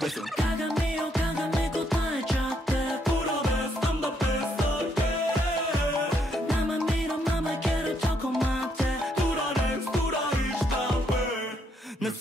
Listen.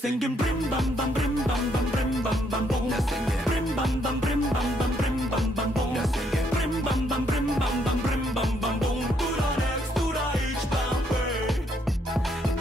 Singing. Brim brim brim. Brim brim brim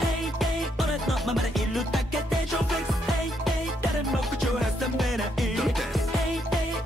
Hey hey, ない。ヘイヘイ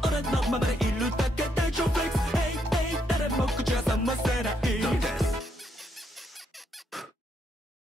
俺のままでいるだけで超フレックスヘイヘイ誰も口挟ませない